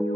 Sun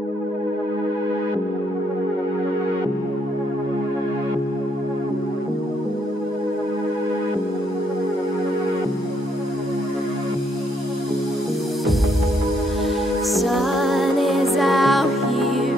is out here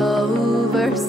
overseas.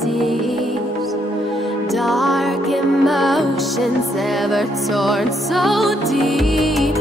Dark emotions ever torn so deep,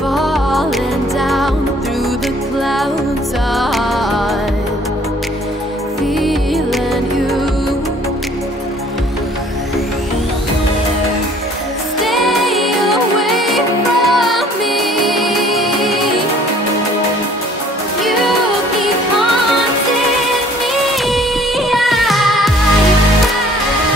falling down through the clouds.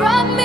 from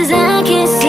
Cause I can't